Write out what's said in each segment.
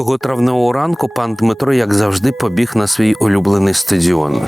Того травневого ранку пан Дмитро, як завжди, побіг на свій улюблений стадіон.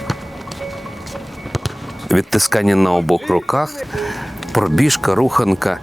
Відтискання на обох руках, пробіжка, руханка.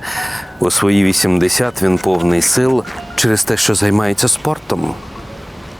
У свої 80 він повний сил через те, що займається спортом.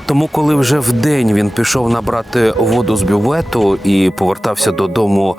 Тому, коли вже вдень він пішов набрати воду з бювету і повертався додому,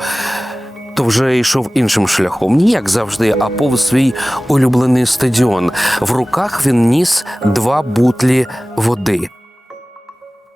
то вже йшов іншим шляхом. Не як завжди, а повз свій улюблений стадіон. В руках він ніс два бутлі води.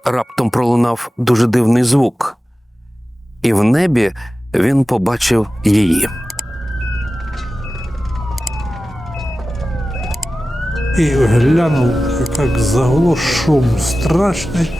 Раптом пролунав дуже дивний звук, і в небі він побачив її. и глянул, как заглох шум страшный,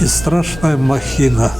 и страшная махина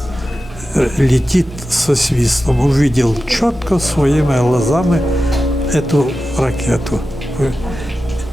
летит со свистом. Увидел четко своими глазами эту ракету.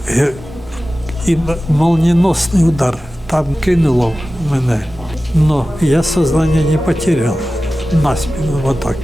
Э, И молниеносный удар там кинуло мене. Но я сознание не потерял. На спину вот так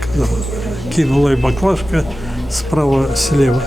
кинула и баклажка справа, слева.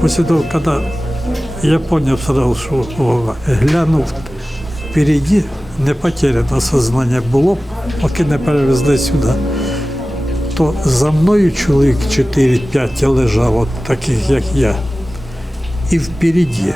После того, когда я понял сразу, что о, глянув впереди, не потеряно сознання було, поки не перевезли сюди. То за мною чоловік 4-5 лежало, таких як я. І впереді.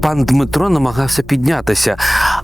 Пан Дмитро намагався піднятися,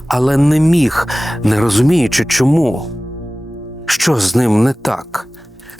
але не міг, не розуміючи, чому. Що з ним не так?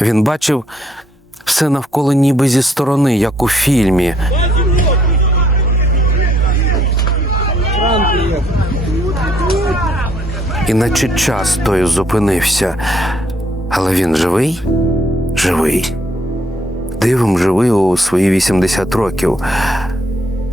Він бачив все навколо ніби зі сторони, як у фільмі. І наче час той зупинився. Але він живий? Живий. Дивом живий у свої 80 років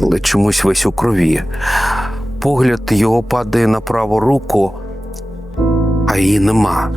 але чомусь весь у крові. Погляд його падає на праву руку, а її нема.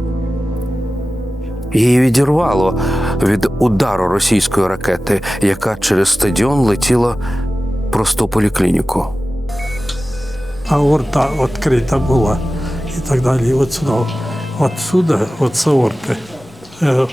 Її відірвало від удару російської ракети, яка через стадіон летіла просто в поліклініку. Аорта відкрита була і так далі. І от сюди, отсюда, от з аорти, е,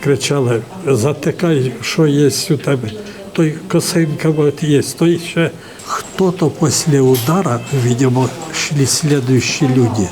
кричали, затикай, що є у тебе. Той косинка от є, той ще хто-то після удара, видимо, йшли слідуючі люди,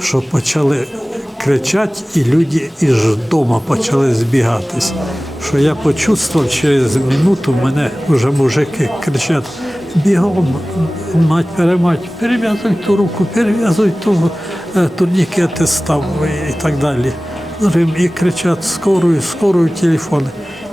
що почали кричати, і люди із дому почали збігатись. Що я почувствував через минуту, мене вже мужики кричать, бігом, мать перемать, перев'язуй ту руку, перев'язуй ту е, турнікети став і так далі. І кричать скорую, скорую телефон.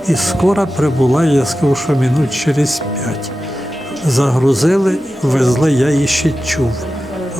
І скоро прибула, я скажу, що минут через п'ять. Загрузили, везли, я її ще чув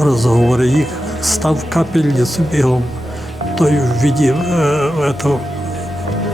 розговори їх, став капельницю бігом. Той ввідів, е, ето,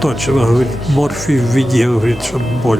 точно говорить, морфій ввідів, говорить, щоб боль.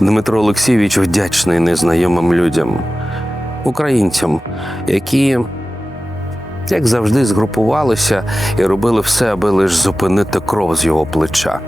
Дмитро Олексійович вдячний незнайомим людям, українцям, які, як завжди, згрупувалися і робили все, аби лише зупинити кров з його плеча.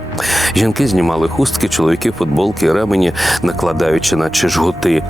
Жінки знімали хустки, чоловіки футболки, ремені, накладаючи наче жгути.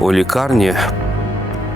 У лікарні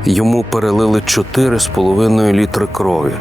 йому перелили 4,5 літри крові.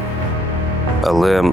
Але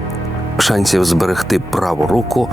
шансів зберегти праву руку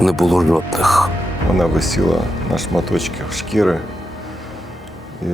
не було жодних. Вона висіла на шматочках шкіри. І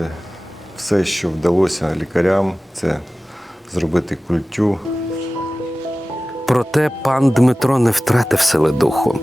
все, що вдалося лікарям, це зробити культю. Проте пан Дмитро не втратив сили духу.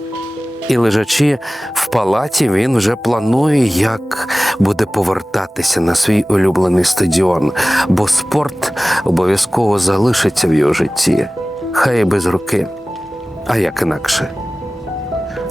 І лежачи в палаті, він вже планує, як буде повертатися на свій улюблений стадіон, бо спорт обов'язково залишиться в його житті, хай і без руки. А як інакше?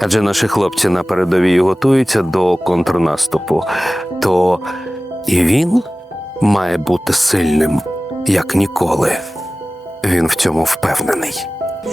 Адже наші хлопці на передовій готуються до контрнаступу, то і він має бути сильним, як ніколи. Він в цьому впевнений.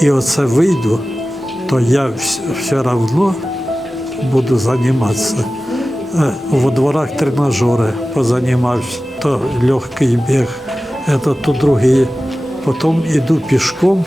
І оце вийду, то я вс- все одно буду займатися. Е, Во дворах тренажери позанімався, то легкий біг, це то другий. Потім йду пішком.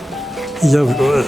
Я е,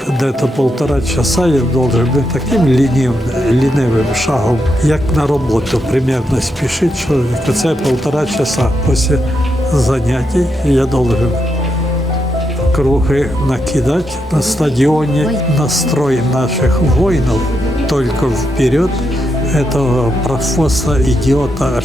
где-то полтора часа я должен бути таким лінівим, лінивим шагом, як на роботу, примерно спішить чоловік. Це полтора часа після заняття я должен круги накидать на стадионе настрой наших воинов только вперед, этого профоса, идиота,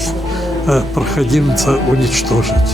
э, проходимца уничтожить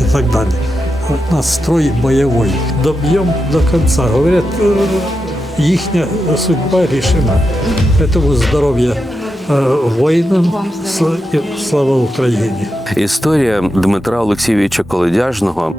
и так далее. Настрой боевой. Добьем до конца. Говорят, э, ихняя судьба решена. Поэтому здоровья э, воинам сла- и слава Украине. Історія Дмитра Олексійовича Колодяжного,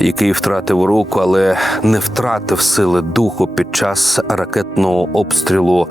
який втратив руку, але не втратив сили духу під час ракетного обстрілу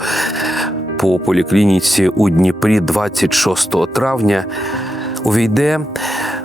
по поліклініці у Дніпрі 26 травня. Увійде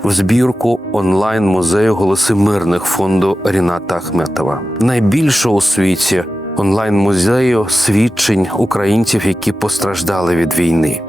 в збірку онлайн музею голоси мирних фонду Ріната Ахметова, найбільшого у світі онлайн музею свідчень українців, які постраждали від війни.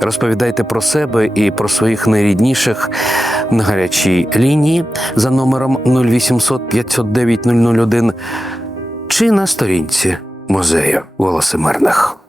Розповідайте про себе і про своїх найрідніших на гарячій лінії за номером 0800 509 001 чи на сторінці музею Голоси Мирних.